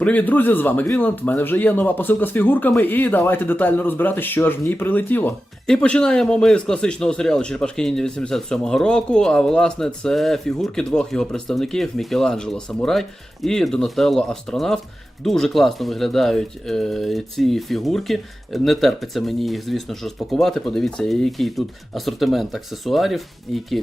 Привіт, друзі! З вами Грінланд. У мене вже є нова посилка з фігурками, і давайте детально розбирати, що ж в ній прилетіло. І починаємо ми з класичного серіалу Черепашки Ніндзя 87-го року. А власне, це фігурки двох його представників: Мікеланджело Самурай і Донателло Астронавт. Дуже класно виглядають е, ці фігурки. Не терпиться мені їх, звісно ж, розпакувати. Подивіться, який тут асортимент аксесуарів, які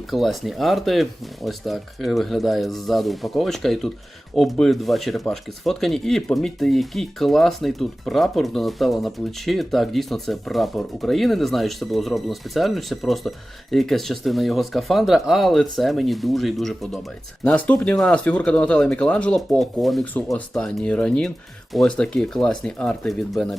класні арти. Ось так виглядає ззаду упаковочка, і тут обидва черепашки сфоткані. І помітьте, який класний тут прапор в Донателло на плечі. Так, дійсно, це прапор України. Не знаю, чи це було зроблено спеціально, чи це просто якась частина його скафандра, але це мені дуже і дуже подобається. Наступні у нас фігурка Донателло і Мікеланджело по коміксу Останній Ранін. Ось такі класні арти від Бена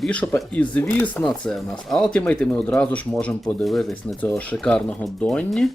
Бішопа. І звісно, це в нас Ultimate, і ми одразу ж можемо подивитись на цього шикарного Донні.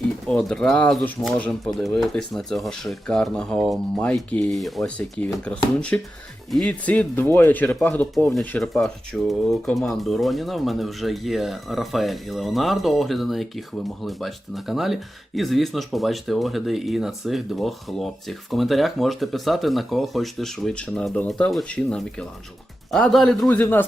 І одразу ж можемо подивитись на цього шикарного Майкі, ось який він красунчик. І ці двоє черепах доповнять черепашечу команду Роніна. В мене вже є Рафаель і Леонардо, огляди на яких ви могли бачити на каналі. І, звісно ж, побачите огляди і на цих двох хлопців. В коментарях можете писати, на кого хочете швидше на Донателло чи на Мікеланджело. А далі, друзі, в нас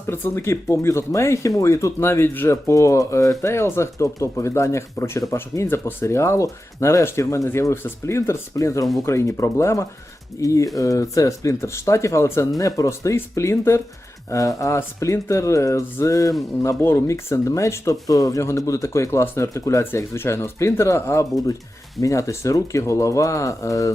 представники по Mutant Mayhem, і тут навіть вже по е, Тейлзах, тобто оповіданнях про черепашок ніндзя, по серіалу. Нарешті в мене з'явився сплінтер. З сплінтером в Україні проблема. І е, це сплінтер з штатів, але це не простий сплінтер. е, А сплінтер е, з набору Mix and Match, тобто в нього не буде такої класної артикуляції, як звичайного сплінтера, а будуть мінятися руки, голова, е,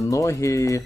ноги.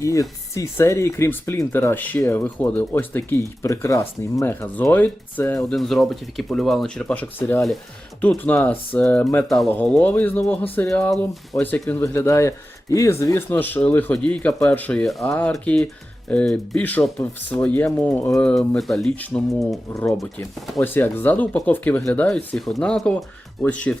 І в цій серії, крім Сплінтера, ще виходив ось такий прекрасний Мегазоїд. Це один з роботів, які полювали на черепашок в серіалі. Тут в нас е, металоголовий з нового серіалу, ось як він виглядає. І, звісно ж, лиходійка першої арки. Е, Бішоп в своєму е, металічному роботі. Ось як ззаду упаковки виглядають, всіх однаково. Ось ще в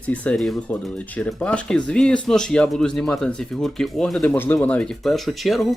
цій серії виходили черепашки. Звісно ж, я буду знімати на ці фігурки огляди, можливо, навіть і в першу чергу.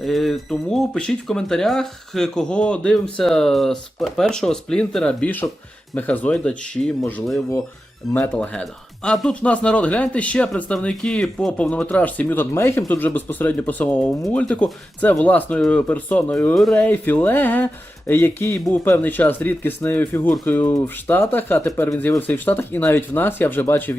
Е, Тому пишіть в коментарях, кого дивимося з першого сплінтера, бішоп, мехазоїда чи, можливо, Металгеда. А тут в нас народ, гляньте ще представники по повнометражці Mutant Mayhem, тут вже безпосередньо по самому мультику. Це власною персоною Рей Філеге, який був певний час рідкісною фігуркою в Штатах, а тепер він з'явився і в Штатах, і навіть в нас я вже бачив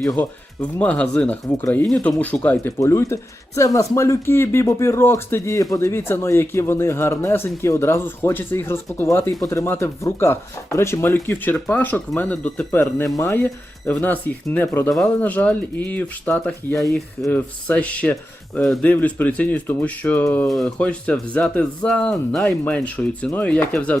його в магазинах в Україні, тому шукайте, полюйте. Це в нас малюки, бібопі Рокстеді. Подивіться, ну які вони гарнесенькі, одразу хочеться їх розпакувати і потримати в руках. До речі, малюків черепашок в мене дотепер немає. В нас їх не продавали, на жаль, і в Штатах я їх е, все ще е, дивлюсь, перецінююсь, тому що хочеться взяти за найменшою ціною. Як я взяв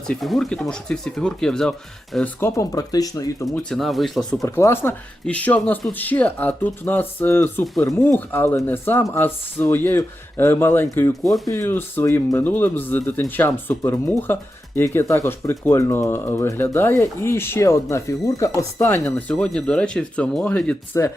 ці фігурки, тому що ці всі фігурки я взяв е, з копом практично, і тому ціна вийшла супер класна. І що в нас тут ще? А тут в нас е, супермух, але не сам, а з своєю е, маленькою копією, своїм минулим, з дитинчам супермуха. Яке також прикольно е, виглядає. І ще одна фігурка. Остання на сьогодні, до речі, в цьому огляді це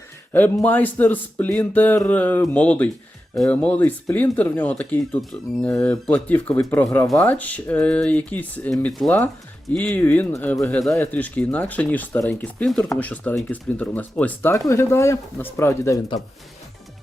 майстер Сплінтер молодий. Е, Молодий сплінтер, в нього такий тут е, платівковий програвач, е, якийсь мітла. І він виглядає трішки інакше, ніж старенький сплінтер, тому що старенький сплінтер у нас ось так виглядає. Насправді, де він там?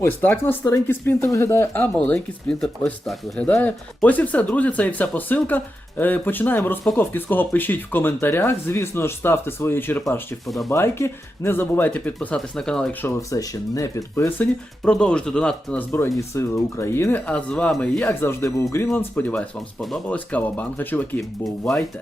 Ось так у нас старенький сплінтер виглядає, а молоденький сплінтер ось так виглядає. Ось і все, друзі, це і вся посилка. Е, починаємо розпаковки, з кого пишіть в коментарях. Звісно ж, ставте свої черепашці вподобайки. Не забувайте підписатись на канал, якщо ви все ще не підписані. Продовжуйте донатити на Збройні Сили України. А з вами, як завжди, був Грінланд. Сподіваюсь, вам сподобалось. Кавабанга, чуваки, бувайте!